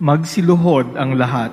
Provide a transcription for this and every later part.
Magsiluhod ang lahat.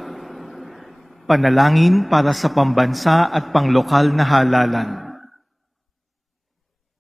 Panalangin para sa pambansa at panglokal na halalan.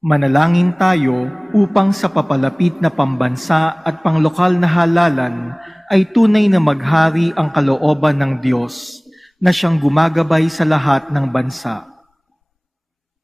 Manalangin tayo upang sa papalapit na pambansa at panglokal na halalan ay tunay na maghari ang kalooban ng Diyos na siyang gumagabay sa lahat ng bansa.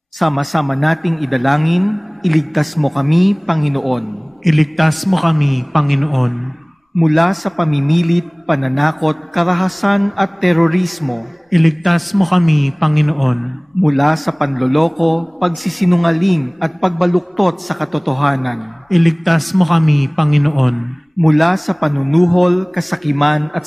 Sama-sama nating idalangin, iligtas mo kami, Panginoon, Iligtas mo kami, Panginoon. Mula sa pamimilit, pananakot, karahasan at terorismo, Iligtas mo kami, Panginoon. mula sa panloloko, pagsisinungaling at pagbaluktot sa katotohanan, Iligtas mo kami, Panginoon. mula sa panunuhol, kasakiman at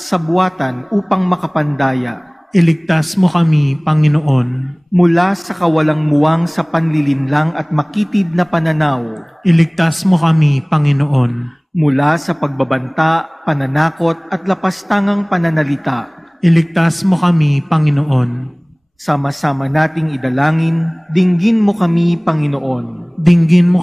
sabwatan upang makapandaya, Iligtas mo kami, Panginoon. mula sa kawalang muwang sa panlilinlang at makitid na pananaw, Iligtas mo kami, Panginoon. Mula sa pagbabanta, pananakot at lapastangang pananalita, Iligtas mo kami, Panginoon. Sama-sama nating idalangin, dinggin mo kami, Panginoon, Dinggin mo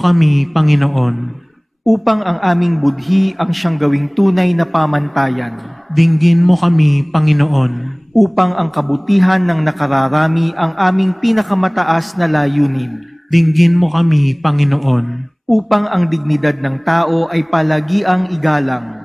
kami, Panginoon. upang ang aming budhi ang siyang gawing tunay na pamantayan, Dinggin mo kami, Panginoon. upang ang kabutihan ng nakararami ang aming pinakamataas na layunin, Dinggin mo kami, Panginoon. Upang ang dignidad ng tao ay palagiang igalang,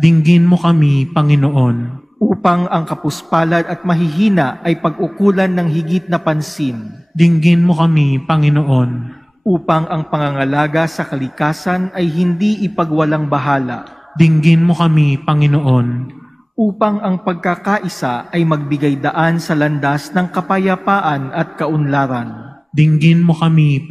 Dinggin mo kami, Panginoon. upang ang kapuspalad at mahihina ay pag-ukulan ng higit na pansin, Dinggin mo kami, Panginoon. upang ang pangangalaga sa kalikasan ay hindi ipagwalang bahala, Dinggin mo kami, Panginoon. upang ang pagkakaisa ay magbigay daan sa landas ng kapayapaan at kaunlaran, Dinggin mo kami,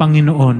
Panginoon.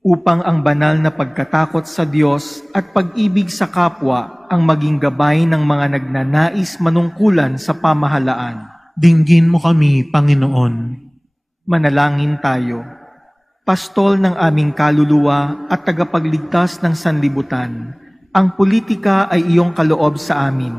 Upang ang banal na pagkatakot sa Diyos at pag-ibig sa kapwa ang maging gabay ng mga nagnanais manungkulan sa pamahalaan. Dinggin mo kami, Panginoon. Manalangin tayo. Pastol ng aming kaluluwa at tagapagligtas ng sanlibutan, ang politika ay iyong kaloob sa amin,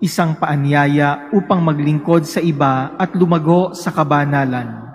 isang paanyaya upang maglingkod sa iba at lumago sa kabanalan.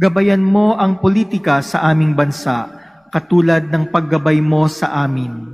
Gabayan mo ang politika sa aming bansa, katulad ng paggabay mo sa amin.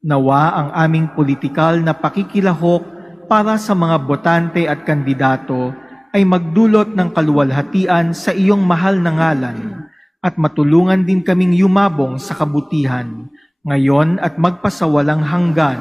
Nawa ang aming politikal na pakikilahok para sa mga botante at kandidato ay magdulot ng kaluwalhatian sa iyong mahal na ngalan at matulungan din kaming yumabong sa kabutihan ngayon at magpasawalang hanggan.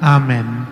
Amen.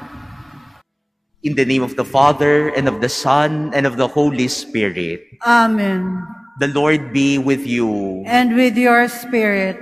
In the name of the Father, and of the Son, and of the Holy Spirit. Amen. The Lord be with you. And with your spirit.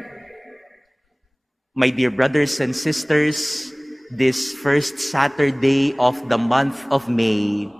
My dear brothers and sisters, this first Saturday of the month of May,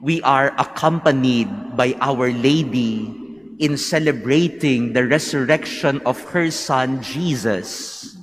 we are accompanied by Our Lady in celebrating the resurrection of her Son, Jesus.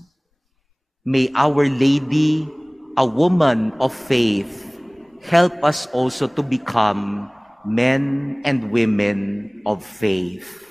May Our Lady, a woman of faith, help us also to become men and women of faith.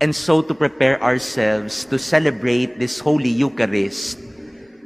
And so, to prepare ourselves to celebrate this Holy Eucharist,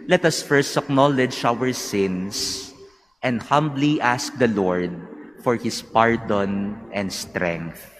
let us first acknowledge our sins and humbly ask the Lord for His pardon and strength.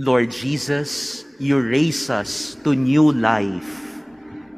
Lord Jesus, you raise us to new life.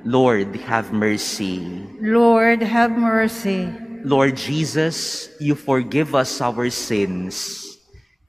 Lord, have mercy. Lord, have mercy. Lord Jesus, you forgive us our sins.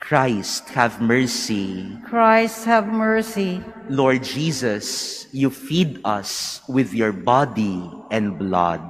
Christ, have mercy. Christ, have mercy. Lord Jesus, you feed us with your body and blood.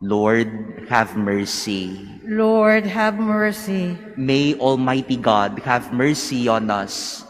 Lord, have mercy. Lord, have mercy. May Almighty God have mercy on us,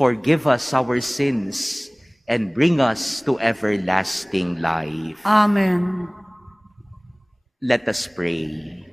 forgive us our sins, and bring us to everlasting life. Amen. Let us pray.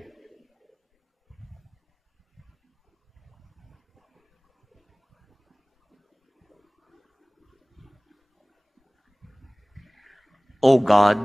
O God,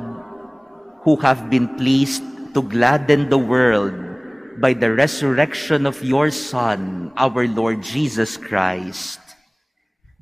who have been pleased to gladden the world by the resurrection of your Son, our Lord Jesus Christ,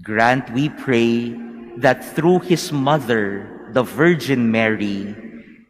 grant, we pray, that through his mother, the Virgin Mary,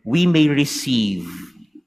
we may receive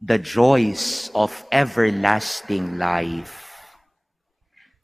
the joys of everlasting life.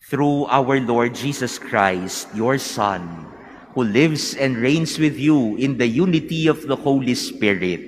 Through our Lord Jesus Christ, your Son, who lives and reigns with you in the unity of the Holy Spirit,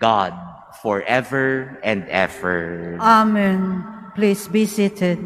God, forever and ever. Amen. Please be seated.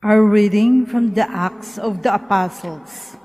Our reading from the Acts of the Apostles.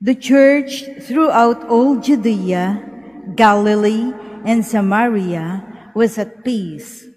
The church throughout all Judea, Galilee, and Samaria was at peace.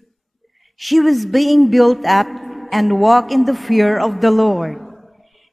She was being built up and walked in the fear of the Lord.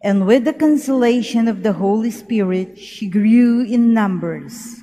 And with the consolation of the Holy Spirit, she grew in numbers.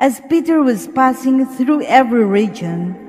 As Peter was passing through every region,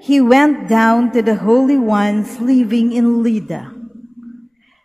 he went down to the holy ones living in Lydda.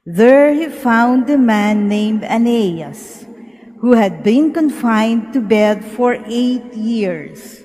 There he found a man named Aeneas, who had been confined to bed for eight years.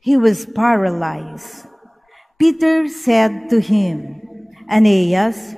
He was paralyzed. Peter said to him, Aeneas,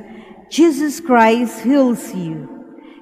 Jesus Christ heals you.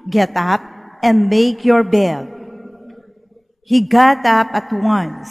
Get up and make your bed. He got up at once.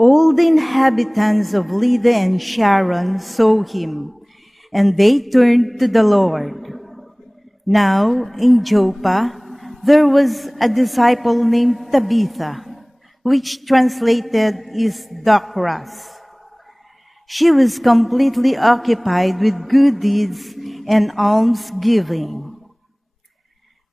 All the inhabitants of Lydda and Sharon saw him, and they turned to the Lord. Now, in Joppa, there was a disciple named Tabitha, which translated is Dorcas. She was completely occupied with good deeds and almsgiving.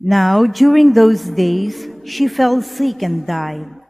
Now, during those days, she fell sick and died.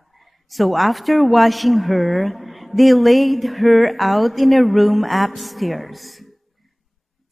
So after washing her, they laid her out in a room upstairs.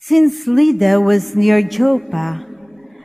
Since Lydda was near Joppa,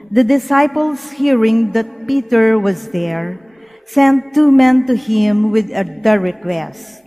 the disciples hearing that Peter was there, sent two men to him with the request,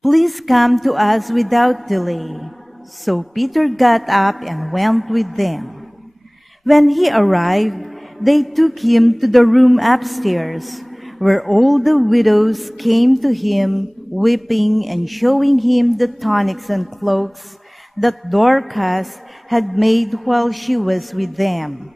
Please come to us without delay. So Peter got up and went with them. When he arrived, they took him to the room upstairs where all the widows came to him weeping and showing him the tunics and cloaks that Dorcas had made while she was with them.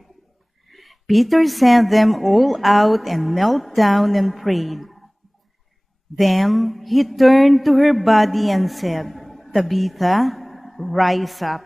Peter sent them all out and knelt down and prayed. Then he turned to her body and said, Tabitha, rise up.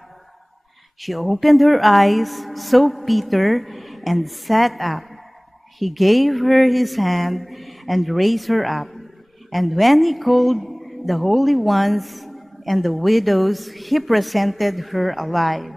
She opened her eyes, saw Peter, and sat up. He gave her his hand and raised her up. And when he called the holy ones and the widows, he presented her alive.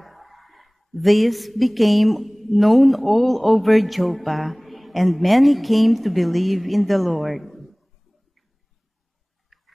This became known all over Joppa, and many came to believe in the Lord.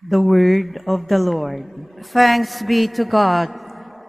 The word of the Lord. Thanks be to God.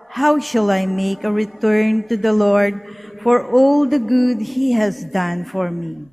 How shall I make a return to the Lord for all the good he has done for me?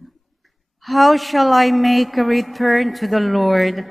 How shall I make a return to the Lord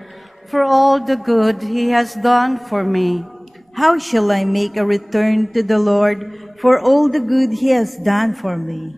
for all the good he has done for me? How shall I make a return to the Lord for all the good he has done for me?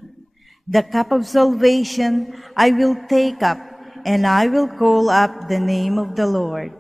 The cup of salvation I will take up, and I will call up the name of the Lord.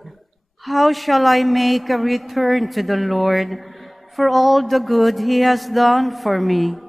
How shall I make a return to the Lord for all the good he has done for me.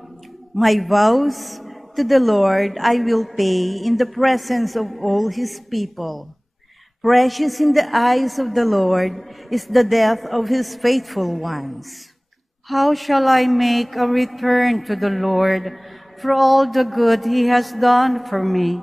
My vows to the Lord I will pay in the presence of all his people. Precious in the eyes of the Lord is the death of his faithful ones. How shall I make a return to the Lord for all the good he has done for me?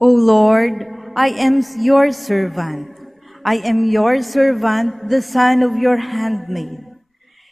O Lord, I am your servant. I am your servant, the son of your handmaid.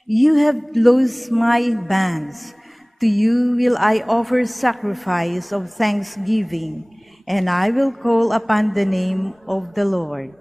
You have loosed my bands. To you will I offer sacrifice of thanksgiving, and I will call upon the name of the Lord.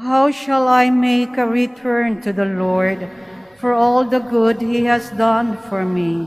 How shall I make a return to the Lord for all the good he has done for me?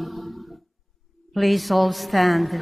Please all stand.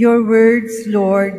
Your words, Lord,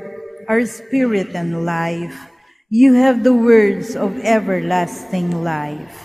are spirit and life. You have the words of everlasting life.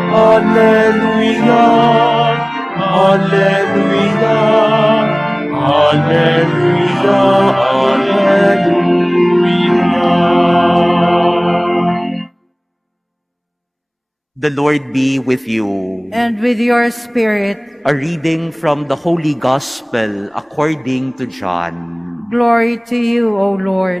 The Lord be with you. And with your spirit, A reading from the Holy Gospel according to John. glory to you, O Lord.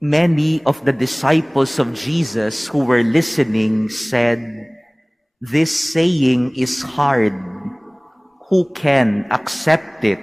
Many of the disciples of Jesus who were listening said, This saying is hard. Who can accept it?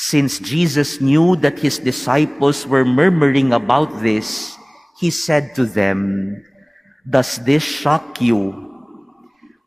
Since Jesus knew that his disciples were murmuring about this, he said to them, Does this shock you?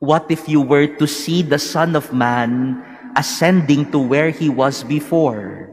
What if you were to see the Son of Man ascending to where he was before?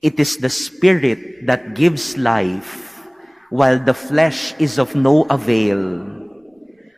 It is the Spirit that gives life, while the flesh is of no avail.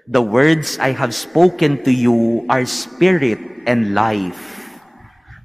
The words I have spoken to you are spirit and life.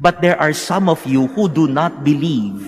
But there are some of you who do not believe.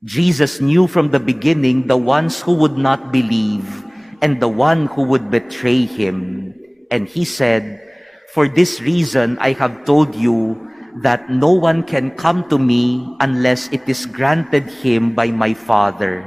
Jesus knew from the beginning the ones who would not believe and the one who would betray him. And he said, For this reason I have told you that no one can come to me unless it is granted him by my Father.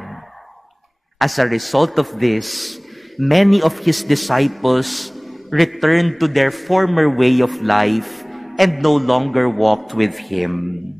As a result of this, many of his disciples returned to their former way of life and no longer walked with him.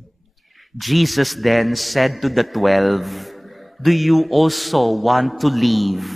Jesus then said to the twelve, Do you also want to leave?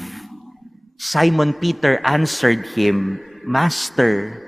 Simon Peter answered him, Master,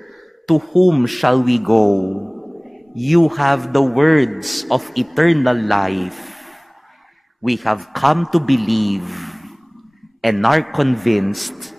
to whom shall we go? You have the words of eternal life. We have come to believe and are convinced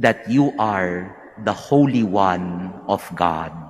that you are the Holy One of God.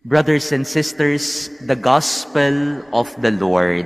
Brothers and sisters, the Gospel of the Lord.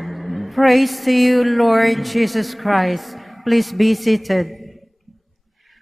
Praise to you, Lord Jesus Christ. Please be seated.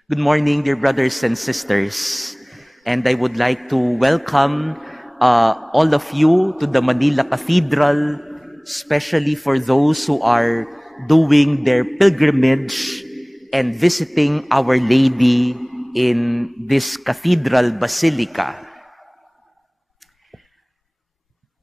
Good morning, dear brothers and sisters. And I would like to welcome uh, all of you to the Manila Cathedral, especially for those who are doing their pilgrimage and visiting Our Lady in this cathedral basilica.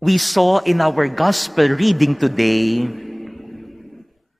We saw in our gospel reading today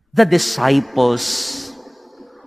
the disciples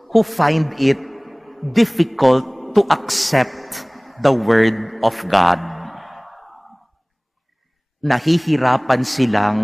who find it difficult to accept the Word of God. Nahihirapan silang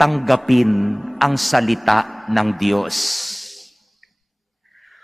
tanggapin ang salita ng Diyos.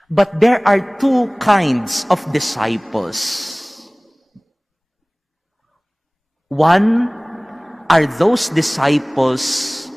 But there are two kinds of disciples. One are those disciples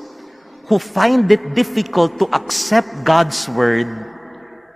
who find it difficult to accept God's word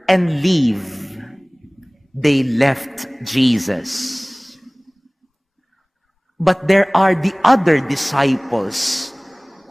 and leave. They left Jesus. But there are the other disciples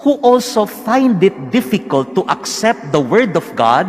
who also find it difficult to accept the word of God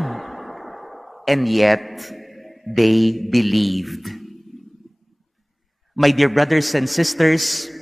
and yet they believed. My dear brothers and sisters,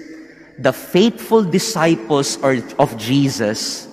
the faithful disciples of Jesus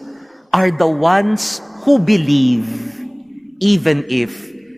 are the ones who believe even if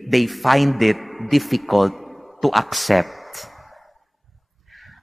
they find it difficult to accept.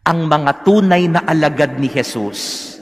Ang mga tunay na alagad ni Jesus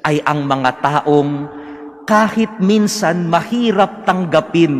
ay ang mga taong kahit minsan mahirap tanggapin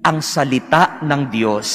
ang salita ng Diyos,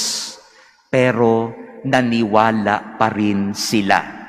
pero naniwala pa rin sila.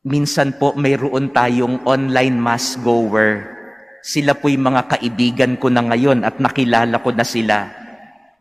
Minsan po mayroon tayong online mass goer. Sila po'y mga kaibigan ko na ngayon at nakilala ko na sila.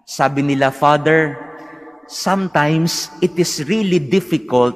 Sabi nila, Father, sometimes it is really difficult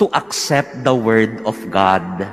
to accept the Word of God.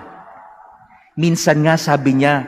Minsan nga sabi niya,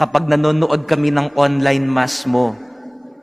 Kapag nanonood kami ng online mass mo,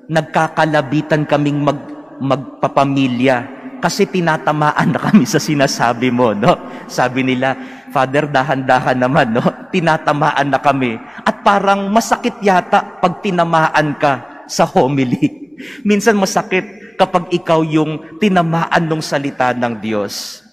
nagkakalabitan kaming mag, magpapamilya kasi tinatamaan na kami sa sinasabi mo, no? Sabi nila, Father, dahan-dahan naman, no? Tinatamaan na kami. At parang masakit yata pag tinamaan ka sa homily. Minsan masakit kapag ikaw yung tinamaan ng salita ng Diyos.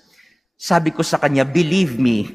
Sabi ko sa kanya, believe me,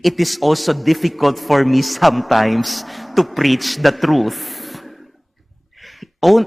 it is also difficult for me sometimes to preach the truth.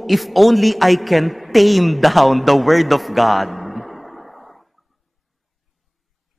If only I can tame down the Word of God.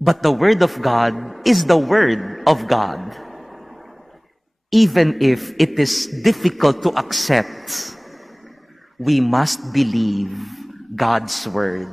But the Word of God is the Word of God. Even if it is difficult to accept, we must believe God's Word.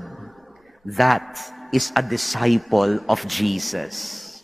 That is a disciple of Jesus.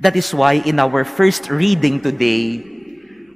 That is why in our first reading today,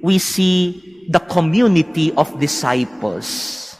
we see the community of disciples.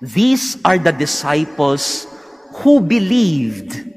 These are the disciples who believed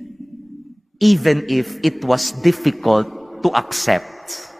even if it was difficult to accept.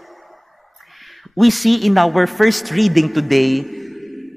We see in our first reading today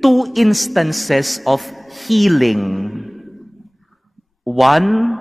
two instances of healing. One,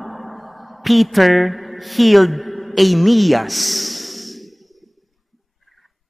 Peter healed Aeneas,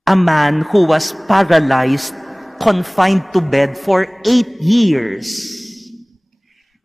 a man who was paralyzed confined to bed for eight years.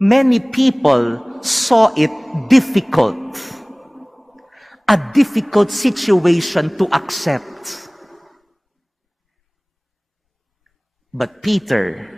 Many people saw it difficult, a difficult situation to accept. But Peter,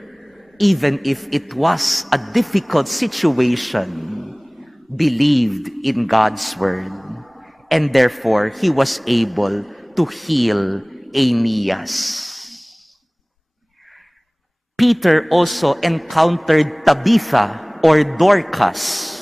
even if it was a difficult situation, believed in God's word, and therefore he was able to heal Aeneas. Peter also encountered Tabitha or Dorcas.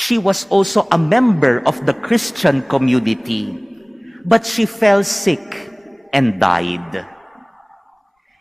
She was also a member of the Christian community, but she fell sick and died.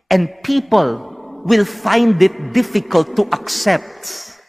And people will find it difficult to accept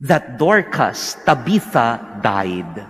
that Dorcas, Tabitha, died.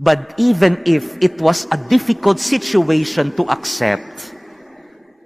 But even if it was a difficult situation to accept,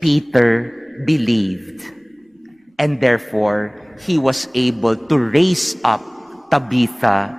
Peter believed. And therefore, he was able to raise up Tabitha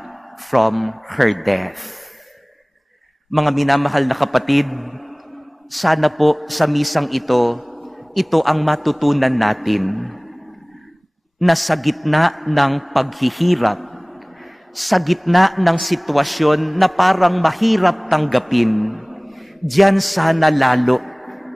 from her death. Mga minamahal na kapatid, sana po sa misang ito, ito ang matutunan natin na sa gitna ng paghihirap, sa gitna ng sitwasyon na parang mahirap tanggapin, diyan sana lalo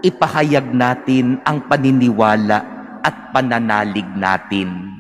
ipahayag natin ang paniniwala at pananalig natin.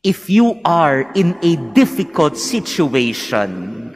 If you are in a difficult situation,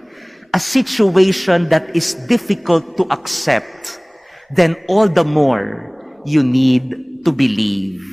a situation that is difficult to accept, then all the more you need to believe.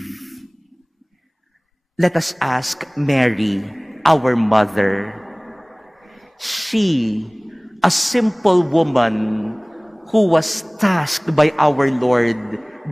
Let us ask Mary, our mother. She, a simple woman who was tasked by our Lord,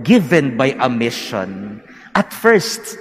given by a mission. At first,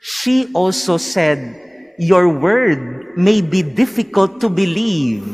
she also said, Your word may be difficult to believe,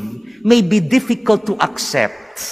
may be difficult to accept,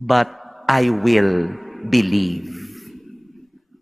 but I will believe.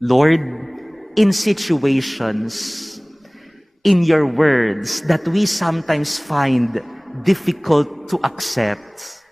Lord, in situations, in your words that we sometimes find difficult to accept,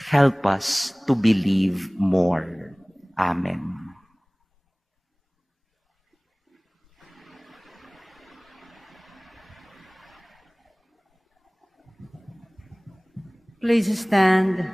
Help us to believe more. Amen. Please stand.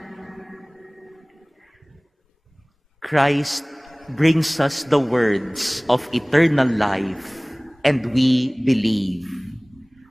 Christ brings us the words of eternal life, and we believe.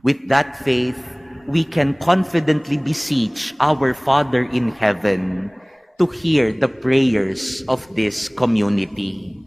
With that faith, we can confidently beseech our Father in heaven to hear the prayers of this community.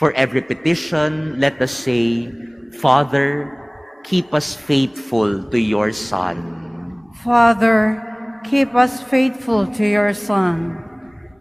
For every petition, let us say, Father, keep us faithful to your Son. Father, keep us faithful to your Son,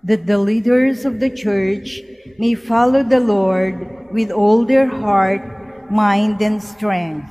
that the leaders of the Church may follow the Lord with all their heart, mind, and strength.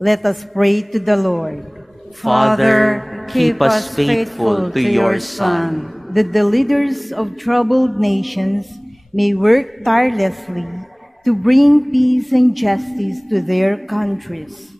Let us pray to the Lord. Father, keep us faithful to your Son, that the leaders of troubled nations may work tirelessly to bring peace and justice to their countries.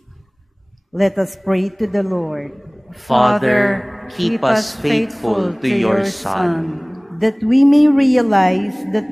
Let us pray to the Lord. Father, keep us faithful to your Son, that we may realize that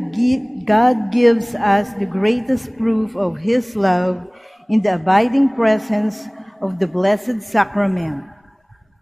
God gives us the greatest proof of His love in the abiding presence of the Blessed Sacrament.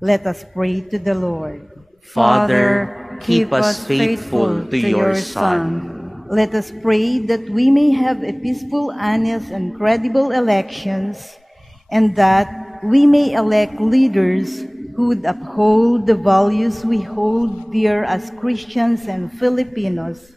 Let us pray to the Lord. Father, keep us faithful to your Son. Let us pray that we may have a peaceful, honest, and credible elections, and that we may elect leaders who would uphold the values we hold dear as Christians and Filipinos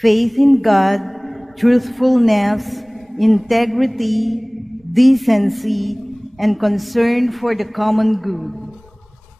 faith in God, truthfulness, integrity, decency, and concern for the common good.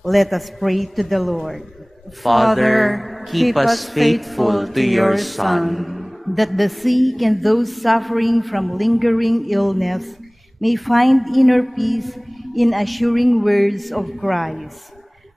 Let us pray to the Lord. Father, keep us faithful to your Son, that the sick and those suffering from lingering illness may find inner peace in assuring words of Christ.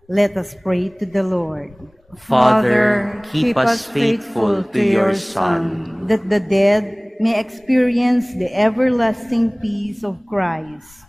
Let us pray to the Lord. Father, keep us faithful to your Son, that the dead may experience the everlasting peace of Christ.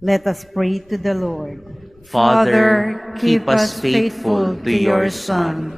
Let us pray to the Lord. Father, keep us faithful to your Son.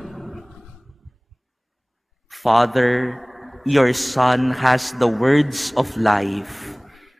Father, your Son has the words of life.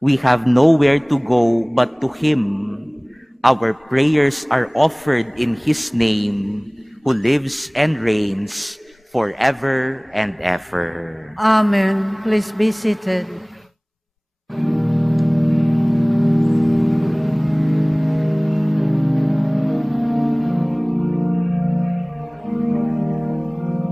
We have nowhere to go but to Him. Our prayers are offered in His name, who lives and reigns forever and ever. Amen. Please be seated.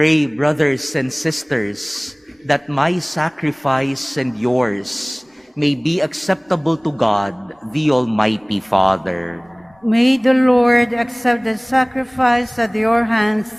Pray, brothers and sisters, that my sacrifice and yours may be acceptable to God, the Almighty Father. May the Lord accept the sacrifice at your hands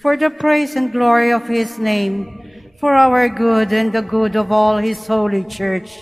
for the praise and glory of his name, for our good and the good of all his holy church.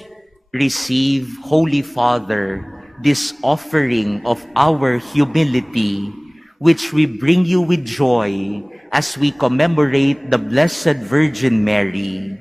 Receive, Holy Father, this offering of our humility, which we bring you with joy as we commemorate the Blessed Virgin Mary.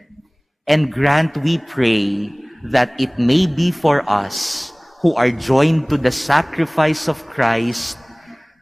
And grant, we pray, that it may be for us who are joined to the sacrifice of Christ,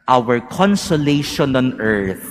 our consolation on earth,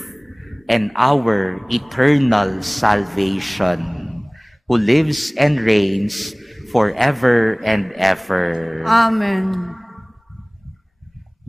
and our eternal salvation, who lives and reigns forever and ever. Amen.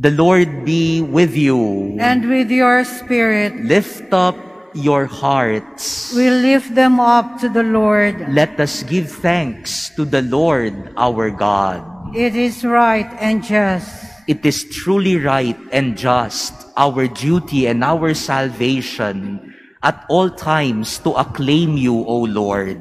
The Lord be with you. And with your spirit, Lift up your hearts. we lift them up to the Lord. Let us give thanks to the Lord our God. It is right and just. It is truly right and just, our duty and our salvation, at all times to acclaim you, O Lord.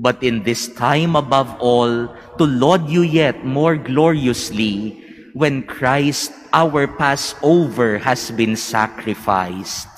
But in this time above all, to laud you yet more gloriously, when Christ, our Passover, has been sacrificed.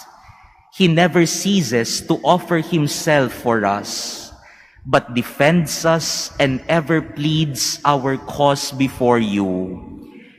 He never ceases to offer himself for us, but defends us and ever pleads our cause before you.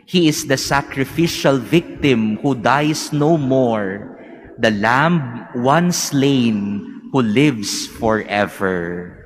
He is the sacrificial victim who dies no more, the lamb once slain who lives forever.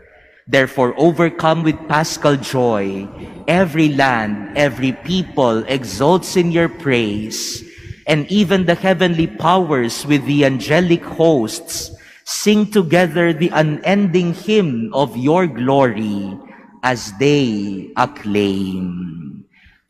Therefore, overcome with paschal joy, every land, every people exults in your praise, and even the heavenly powers with the angelic hosts sing together the unending hymn of your glory as they acclaim.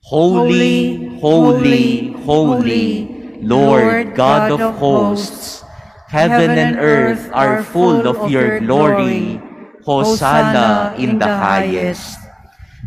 Holy, holy, holy, Lord God of hosts, heaven and earth are full of your glory. Hosanna in the highest.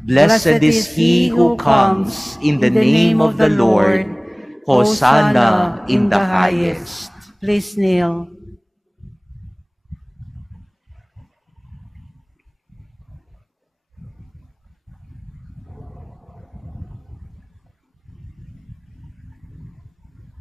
Blessed is he who comes in the name of the Lord. Hosanna in the highest. Please kneel.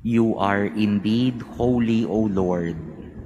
You are indeed holy, O Lord,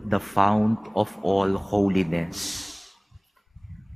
the fount of all holiness.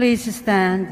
Please stand.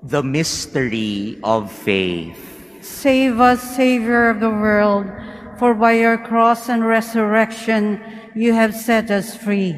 The mystery of faith. Save us, Savior of the world, for by your cross and resurrection you have set us free.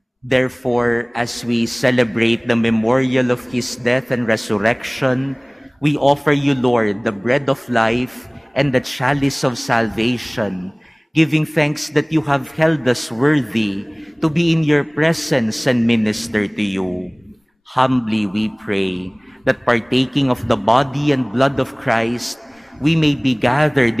Therefore, as we celebrate the memorial of his death and resurrection, we offer you, Lord, the bread of life and the chalice of salvation, giving thanks that you have held us worthy to be in your presence and minister to you. Humbly we pray that partaking of the body and blood of Christ, we may be gathered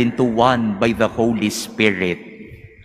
into one by the Holy Spirit.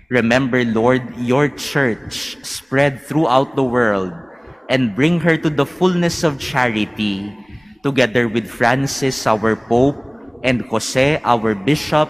Remember, Lord, your church spread throughout the world and bring her to the fullness of charity, together with Francis, our Pope, and Jose, our Bishop,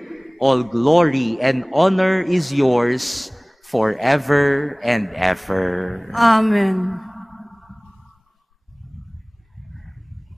all glory and honor is yours forever and ever. Amen.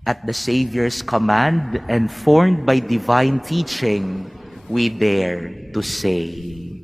At the Savior's command and formed by divine teaching, we dare to say,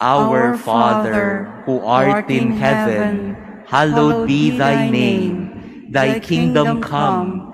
Our Father, who art in heaven, hallowed be thy name. Thy kingdom come,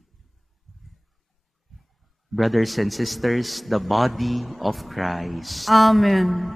Brothers and sisters, the body of Christ. Amen.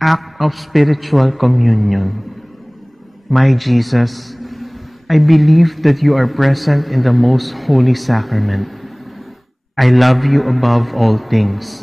Act of spiritual communion. My Jesus, I believe that you are present in the most holy sacrament. I love you above all things,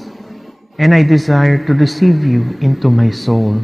and I desire to receive you into my soul.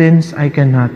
Since I cannot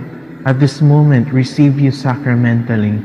at this moment receive you sacramentally,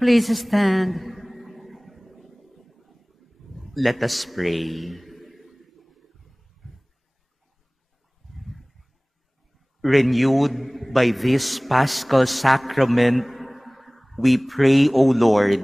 Please stand. Let us pray. Renewed by this paschal sacrament, we pray, O Lord,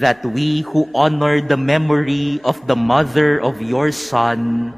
that we who honor the memory of the mother of your Son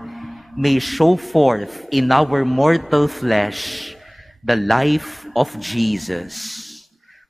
may show forth in our mortal flesh the life of Jesus,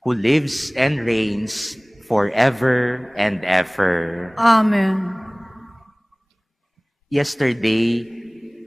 who lives and reigns forever and ever. Amen. Yesterday,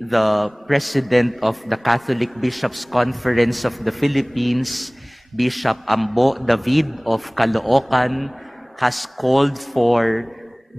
the president of the Catholic Bishops' Conference of the Philippines, Bishop Ambo David of Caloocan, has called for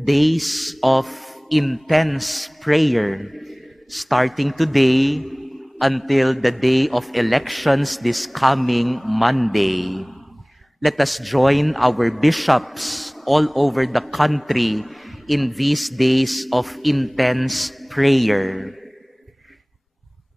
days of intense prayer starting today until the day of elections this coming Monday. Let us join our bishops all over the country in these days of intense prayer.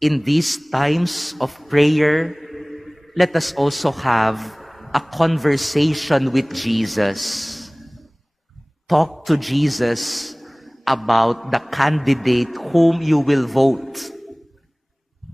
In these times of prayer, let us also have a conversation with Jesus. Talk to Jesus about the candidate whom you will vote.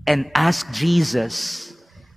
And ask Jesus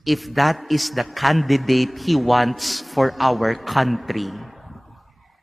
if that is the candidate He wants for our country.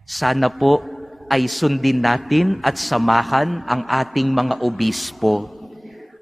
Sana po ay sundin natin at samahan ang ating mga obispo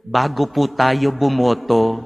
bago po tayo bumoto,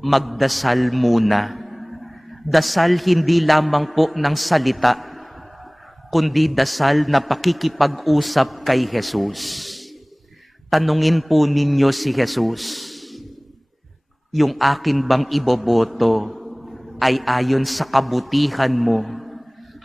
magdasal muna. Dasal hindi lamang po ng salita, kundi dasal na pakikipag-usap kay Jesus. Tanungin po ninyo si Jesus, yung akin bang iboboto ay ayon sa kabutihan mo,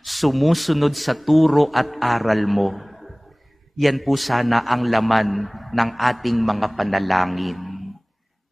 sumusunod sa turo at aral mo yan po sana ang laman ng ating mga panalangin.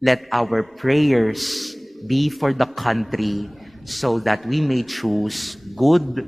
Let our prayers be for the country so that we may choose good,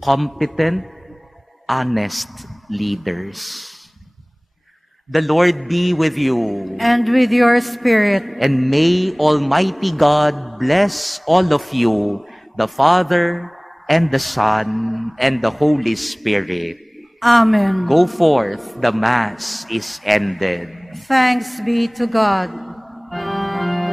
competent, honest leaders. The Lord be with you. And with your spirit. And may Almighty God bless all of you, the Father and the Son and the Holy Spirit. Amen. Go forth, the Mass is ended. Thanks be to God.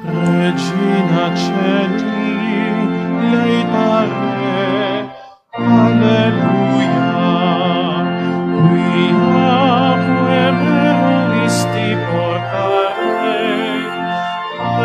Regina Caeli, Laetare, Alleluia.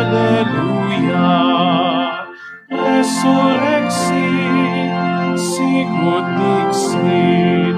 Alleluia, resurrexit, sicut dixit,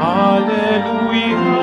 Alleluia,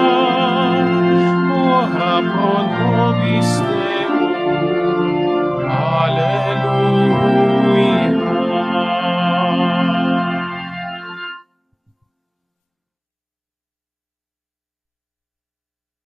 ora pro nobis